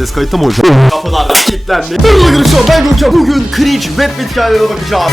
Ses kayıtta mı hocam? Kapılar kilitlendi. Merhaba arkadaşlar ben Gökçen. Bugün cringe webmet hikayelerine bakacağız.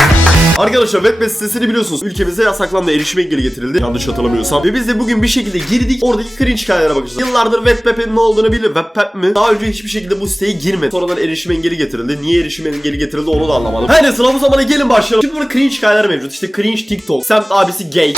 Arkadaşlar webmet sitesini biliyorsunuz. Ülkemize yasaklandı erişim engeli getirildi. Yanlış hatırlamıyorsam. Ve biz de bugün bir şekilde girdik. Oradaki cringe hikayelere bakacağız. Yıllardır webmap'in ne olduğunu bilir. Webmap mi? Daha önce hiçbir şekilde bu siteye girmedi. Sonradan erişim engeli getirildi. Niye erişim engeli getirildi onu da anlamadım. Her neyse bu zamana gelin başlayalım. Şimdi burada cringe hikayeler mevcut. İşte cringe TikTok. Semt abisi gay.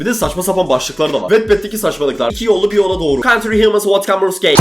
Bir de saçma sapan başlıklar da var. Webmet'teki saçmalıklar. İki yollu bir yola doğru. Country humans what cameras gay.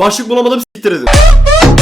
Başlık bulamadım siktir.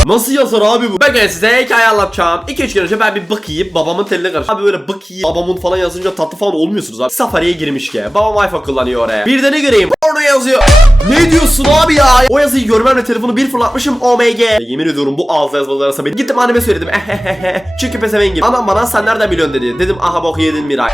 Nasıl yazar abi bu? Bugün size hikaye anlatacağım. 2-3 gün önce ben bir bakayım babamın teline karış. Abi böyle bakayım babamın falan yazınca tatlı falan olmuyorsunuz abi. Safari'ye girmiş ki. Babam iPhone kullanıyor oraya. Bir de ne göreyim? Orada yazıyor. ne diyorsun abi ya? O yazıyı görmemle telefonu bir fırlatmışım OMG. Yemin ediyorum bu ağızla yazmalar arasında beni. Gittim anneme söyledim. Çünkü pesevengim. Anam bana sen nereden biliyorsun dedi. Dedim aha bok yedin Miray.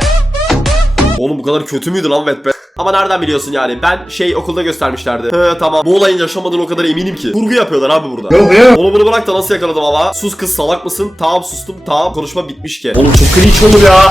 Oğlum bu kadar kötü müydü lan Wattpad? Ama nereden biliyorsun yani? Ben şey okulda göstermişlerdi. He tamam. Bu olayın yaşamadığını o kadar eminim ki. Kurgu yapıyorlar abi burada. Onu bunu bırak da nasıl yakaladım ama. Sus kız salak mısın? Tamam sustum. Tamam konuşma bitmiş ki. Oğlum çok cringe olur ya.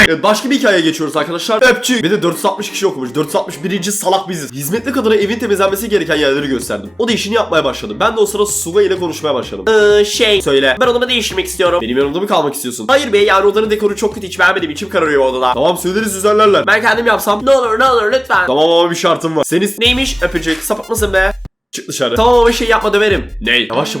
Evet, başka bir hikayeye geçiyoruz arkadaşlar. Öpçü. Bir de 460 kişi okumuş. 461. salak biziz. Hizmetli kadına evin temizlenmesi gereken yerleri gösterdim. O da işini yapmaya başladı. Ben de o sıra Suga ile konuşmaya başladım. Eee şey. Söyle. Ben odamı değiştirmek istiyorum. Benim yanımda mı kalmak istiyorsun? Hayır bey yani odanın dekoru çok kötü hiç beğenmedim. İçim kararıyor odada. Tamam söyleriz üzerlerler. Ben kendim yapsam. Ne olur ne olur lütfen. Tamam ama bir şartım var. Senin neymiş öpücük? Sapık mısın be? Çık dışarı. Tamam ama bir şey yapma döverim. Ne? Yavaşça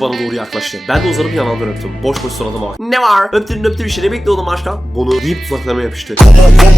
bana doğru yaklaştı. Ben de uzanıp yanağından öptüm. Boş boş suratıma bak. Ne var? Öptün öptün bir şey ne bekliyordun başkan? Bunu deyip tuzaklarıma yapıştı.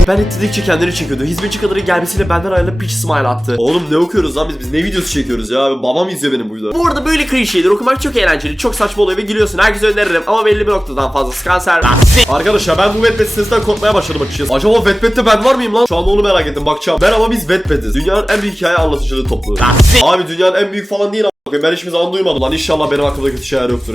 ben ettirdikçe kendini çekiyordu. Hizmetçi kadının gelmesiyle benden ayrılıp piç smile attı. Oğlum ne okuyoruz lan biz? Biz ne videosu çekiyoruz ya? Babam izliyor benim burada. Bu arada böyle cringe şeyleri okumak çok eğlenceli. Çok saçma oluyor ve gülüyorsun. Herkese öneririm ama belli bir noktadan fazlası kanser. Arkadaşlar ben bu Wattpad sitesinden korkmaya başladım açıkçası. Acaba Wattpad'de ben var mıyım lan? Şu anda onu merak ettim bakacağım. Ben ama biz Wattpad'iz. Dünyanın en büyük hikaye anlatıcılığı topluluğu. Abi dünyanın en büyük falan değil ama. Ben hiçbir zaman duymadım lan inşallah benim aklımda kötü şeyler yoktur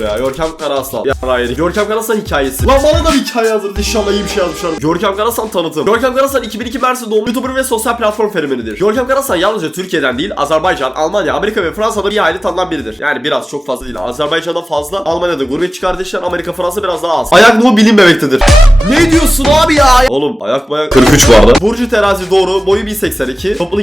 ya. Görkem Karaslan. Ya Ryan. Görkem Karaslan hikayesi. Lan bana da bir hikaye hazırladı inşallah iyi bir şey yazmışlar. Görkem Karaslan tanıtım. Görkem Karaslan 2002 Mersin doğumlu YouTuber ve sosyal platform fenomenidir. Görkem Karaslan yalnızca Türkiye'den değil Azerbaycan, Almanya, Amerika ve Fransa'da bir aile tanınan biridir. Yani biraz çok fazla değil. Azerbaycan'da fazla, Almanya'da gurbetçi kardeşler, Amerika, Fransa biraz daha az. Ayak numu bilinmemektedir. ne diyorsun abi ya? Oğlum ayak bayak 43 bu arada. Burcu terazi doğru. Boyu 1.82. Toplu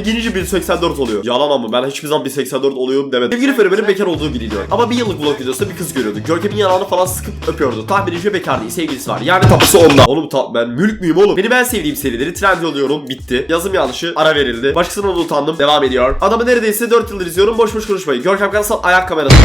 ginince 1.84 oluyor. Yalan ama ben hiçbir zaman 1.84 oluyorum demedim. Sevgili fenomenin bekar olduğu biliniyor. Ama bir yıllık vlog videosunda bir kız görüyordu. Görkem'in yanağını falan sıkıp öpüyordu. Tahminimce bekar değil. Sevgilisi var. Yani tapusu onda. Oğlum ta ben mülk müyüm oğlum? Benim en sevdiğim serileri trend oluyorum. Bitti. Yazım yanlışı. Ara verildi. Başkasına da utandım. Devam ediyor. Adamı neredeyse 4 yıldır izliyorum. Boş boş konuşmayın. Görkem Karasal ayak kamerası.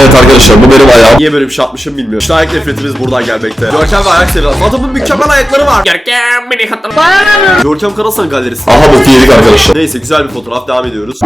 Evet arkadaşlar bu benim ayağım. Niye böyle bir şey yapmışım bilmiyorum. İşte ayak nefretimiz buradan gelmekte. Görkem ve ayak seviyesi. Adamın mükemmel ayakları var. Görkem beni hatırla. Görkem Karasal galerisi. Aha bu yedik arkadaşlar. Neyse güzel bir fotoğraf. Devam ediyoruz.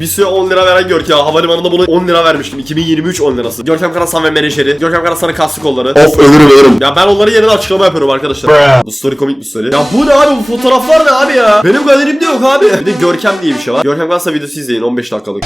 bir süre 10 lira veren Görkem. Havalimanında bunu 10 lira vermiştim. 2023 10 lirası. Görkem Karasan ve menajeri. Görkem Karasan'ın kaslı kolları. Of ölürüm ölürüm. Ya ben onları yerine açıklama yapıyorum arkadaşlar. bu story komik bir story. Ya bu ne abi bu fotoğraflar ne abi ya? Benim galerimde yok abi. Bir de Görkem diye bir şey var. Görkem Karasan videosu izleyin 15 dakikalık.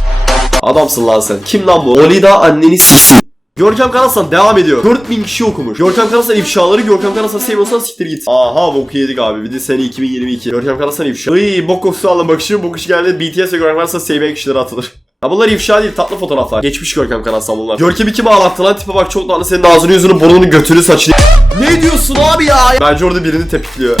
Adamsın lan sen. Kim lan bu? Olida anneni siksin. Görkem Karasan devam ediyor. 4000 kişi okumuş. Görkem Karasan ifşaları Görkem Karasan sevmiyorsan siktir git. Aha boku yedik abi. Bir de sene 2022. Görkem Karasan ifşa. Iy bok kokusu alın bakışım. Bu kış geldi BTS ve Görkem Karasan sevmeyen kişilere atılır. Ya bunlar ifşa değil tatlı fotoğraflar. Geçmiş Görkem Karasan bunlar. Görkem'i kim ağlattı lan tipe bak çok tatlı senin ağzını yüzünü burnunu götünü saçını. ne diyorsun abi ya? Bence orada birini tepikliyor.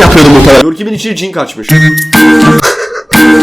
yapıyordum muhtemelen. Görkem'in içine cin kaçmış.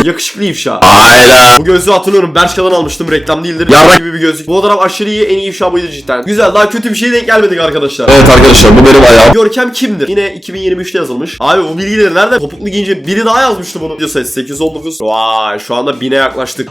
Yakışıklı ifşa. Aynen. Bu gözlüğü hatırlıyorum. Bershka'dan almıştım. Reklam değildir. Yarrak gibi bir gözlük. Bu fotoğraf aşırı iyi. En iyi ifşa buydu cidden. Güzel. Daha kötü bir şeye denk gelmedik arkadaşlar. Evet arkadaşlar bu benim ayağım. Görkem kimdir? Yine 2023'te yazılmış. Abi bu bilgileri nereden? Topuklu giyince biri daha yazmıştı bunu. Video sayısı 819. Vay şu anda 1000'e yaklaştık.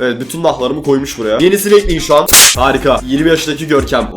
Evet bütün nahlarımı koymuş buraya. Yenisini ekleyin şu an. Harika. 20 yaşındaki Görkem.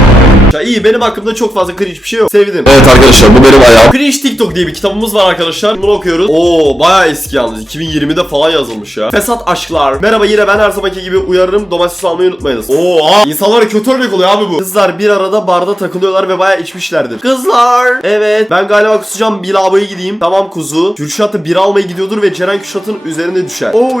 Ya iyi benim hakkımda çok fazla cringe bir şey yok. Sevdim. Evet arkadaşlar bu benim ayağım. Cringe TikTok diye bir kitabımız var arkadaşlar. Bunu okuyoruz. Oo bayağı eski yalnız. 2020'de falan yazılmış ya. Fesat aşklar. Merhaba yine ben her zamanki gibi uyarırım. Domates almayı unutmayınız. Oo aa. İnsanlara kötü örnek oluyor abi bu. Kızlar bir arada barda takılıyorlar ve bayağı içmişlerdir. Kızlar. Evet. Ben galiba kusacağım bir lavaboya gideyim. Tamam kuzu. Kürşat da bir almaya gidiyordur ve Ceren Kürşat'ın üzerine düşer. Oo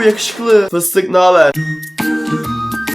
yakışıklı. Fıstık ne haber?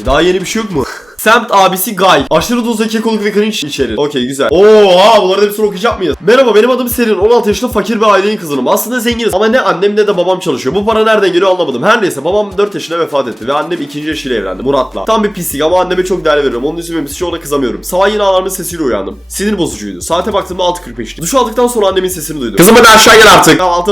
Daha yeni bir şey yok mu? Semt abisi Guy. Aşırı dozda kekoluk ve cringe içerir. Okey güzel. Oha bunların hepsini okuyacak mıyız? Merhaba benim adım Serin. 16 yaşında fakir bir ailenin kızınım. Aslında zenginiz ama ne annem ne de babam çalışıyor. Bu para nereden geliyor anlamadım. Her neyse babam 4 yaşında vefat etti ve annem ikinci eşiyle evlendi Murat'la. Tam bir pislik ama anneme çok değer veriyorum. Onun üzülmemesi için ona kızamıyorum. Sabah yine alarmın sesiyle uyandım. Sinir bozucuydu. Saate baktığımda 6.45'ti. Duş aldıktan sonra annemin sesini duydum. Kızım hadi aşağı gel artık. Tamam altı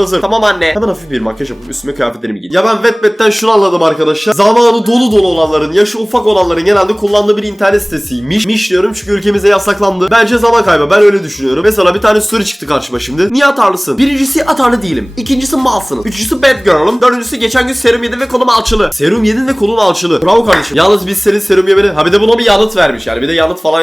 hazır. Tamam anne. Hemen hafif bir makyaj yapıp üstüme kıyafetlerimi giydim. Ya ben Wattpad'den şunu anladım arkadaşlar. Zamanı dolu dolu olanların, yaşı ufak olanların genelde kullandığı bir internet sitesiymiş. Miş diyorum çünkü ülkemizde yasaklandı. Bence zaman kaybı. Ben öyle düşünüyorum. Mesela bir tane story çıktı karşıma şimdi. Niye atarlısın? Birincisi atarlı değilim. İkincisi malsınız. Üçüncüsü bad girl'ım. Dördüncüsü geçen gün serum yedim ve kolum alçılı. Serum yedin ve kolun alçılı. Bravo kardeşim. Yalnız biz senin serum yemeni... Ha bir de buna bir yanıt vermiş yani. Bir de yanıt falan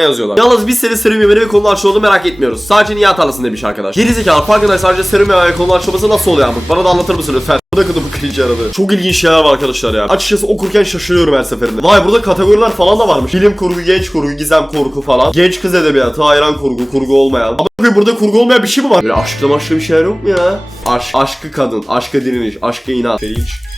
yazıyorlar. Yalnız biz senin serum yemeni ve kolun alçılı olduğunu merak etmiyoruz. Sadece niye atarlısın demiş arkadaş. Geri zekalı farkındayız sadece serum yemeni ve kolun alçılması nasıl oluyor Ahmet? Bana da anlatır mısın lütfen? Bu da kadın bu cringe aradı. Çok ilginç şeyler var arkadaşlar ya. Açıkçası okurken şaşırıyorum her seferinde. Vay burada kategoriler falan da varmış. Bilim kurgu, genç kurgu, gizem korku falan. Genç kız edebiyatı, hayran kurgu, kurgu olmayan. Ama burada kurgu olmayan bir şey mi var? Böyle aşkla maşkla bir şeyler yok mu ya? Aşk, aşkı kadın, aşka direniş, aşka inat, cringe,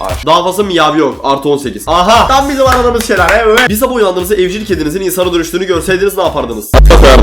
aşk. Daha fazla miyav yok. Artı 18. Aha! Tam bizim aradığımız şeyler. Evet. Bir sabah uyandığınızda evcil kedinizin insana dönüştüğünü görseydiniz ne yapardınız?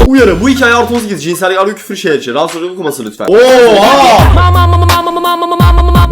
Uyarı. Bu hikaye artı 18. Cinsellik, argo, küfür şehir içi. Rahatsız okuması lütfen. Oha!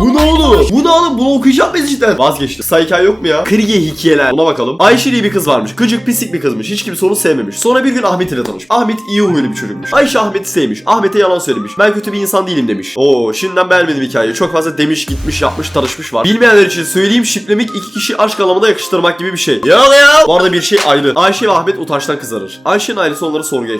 Bu ne oğlum? Bu ne oğlum? Bunu okuyacak mıyız cidden? Vazgeçtim. Hikaye yok mu ya? Kriye hikayeler. Ona bakalım. Ayşe diye bir kız varmış. Gıcık pislik bir kızmış. Hiç kimse onu sevmemiş. Sonra bir gün Ahmet ile tanış. Ahmet iyi huylu bir çocukmuş. Ayşe Ahmet'i sevmiş. Ahmet'e yalan söylemiş. Ben kötü bir insan değilim demiş. Oo şimdiden beğenmedim hikayeyi. Çok fazla demiş, gitmiş, yapmış, tanışmış var. Bilmeyenler için söyleyeyim şiplemek iki kişi aşk alanına yakıştırmak gibi bir şey. Ya ya. Bu arada bir şey ayrı. Ayşe ve Ahmet utançtan kızarır. Ayşe'nin ailesi onları sorguya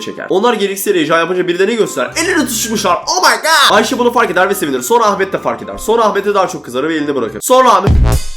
çeker. Onlar gereksiz rica yapınca biri de ne gösterir? Elini tutuşmuşlar. Oh my god. Ayşe bunu fark eder ve sevinir. Sonra Ahmet de fark eder. Sonra Ahmet'e daha çok kızarır ve elini bırakır. Sonra Ahmet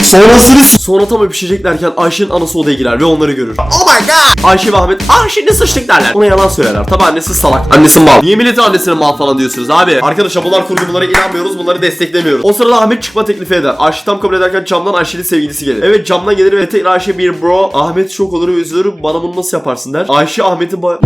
Sonrasını Sonra tam öpüşeceklerken Ayşe'nin anası odaya girer ve onları görür. Oh my god! Ayşe ve Ahmet ah şimdi sıçtık derler. Ona yalan söylerler. Tabi annesi salak. Annesi mal. Niye millete annesine mal falan diyorsunuz abi? Arkadaşlar bunlar kurgu bunlara inanmıyoruz. Bunları desteklemiyoruz. O sırada Ahmet çıkma teklifi eder. Ayşe tam kabul ederken camdan Ayşe'nin sevgilisi gelir. Evet camdan gelir ve tekrar Ayşe bir bro. Ahmet şok olur ve üzülür. Bana bunu nasıl yaparsın der. Ayşe Ahmet'i ba-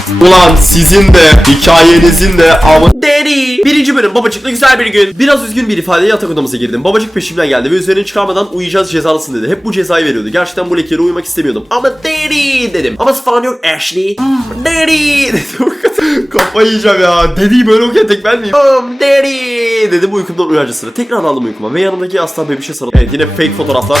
Ulan sizin de hikayenizin de ama Daddy. Birinci bölüm babacıkla güzel bir gün. Biraz üzgün bir ifade yatak odamıza girdim. Babacık peşimden geldi ve üzerini çıkarmadan uyuyacağız cezalısın dedi. Hep bu cezayı veriyordu. Gerçekten bu lekeyle uyumak istemiyordum. Ama Daddy dedim. Aması falan yok Ashley. Daddy dedim. Kafayı yiyeceğim ya. Daddy böyle okuyan tek ben miyim? Um, Daddy dedim uykumdan uyancısına. Tekrar aldım uykuma ve yanımdaki aslan bebişe sarıldım. Evet yine fake fotoğraflar.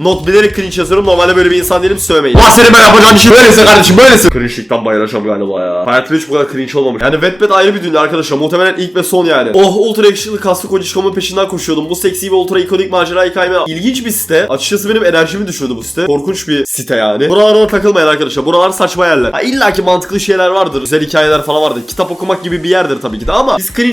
Not bilerek cringe yazıyorum. Normalde böyle bir insan değilim sövmeyin. Ulan senin ben yapacağın işi böylesi kardeşim böylesi. Cringe'likten bayılacağım galiba ya. Hayatımda hiç bu kadar cringe olmamış. Yani Wattpad ayrı bir dünya arkadaşlar. Muhtemelen ilk ve son yani. Oh ultra yakışıklı kaslı kocişkomun peşinden koşuyordum. Bu seksi ve ultra ikonik macera hikayeme ilginç bir site. Açıkçası benim enerjimi düşürdü bu site. Korkunç bir site yani. Buralara takılmayın arkadaşlar. Buralar saçma yerler. Ha, İlla ki mantıklı şeyler vardır. Güzel hikayeler falan vardır. Kitap okumak gibi bir yerdir tabii ki de ama biz cringe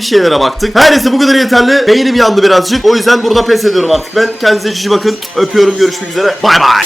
şeylere baktık. Her neyse bu kadar yeterli. Beynim yandı birazcık. O yüzden burada pes ediyorum artık. Ben kendinize cici bakın. Öpüyorum. Görüşmek üzere. Bay bay.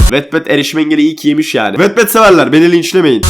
Wattpad erişim engeli iyi ki yemiş yani. Wattpad severler. Beni linçlemeyin.